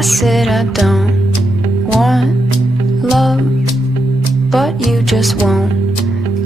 said I don't want love, but you just won't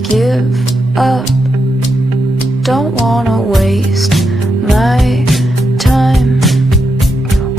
give up. Don't wanna waste my time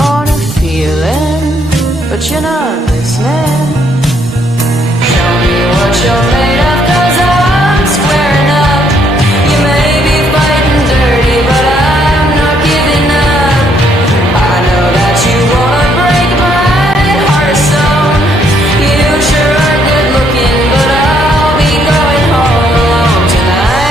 on a feeling, but you're not listening.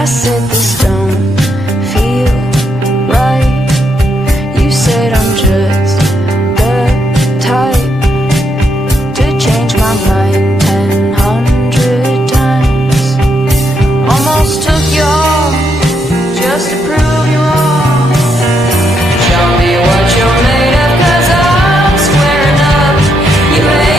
I said this time.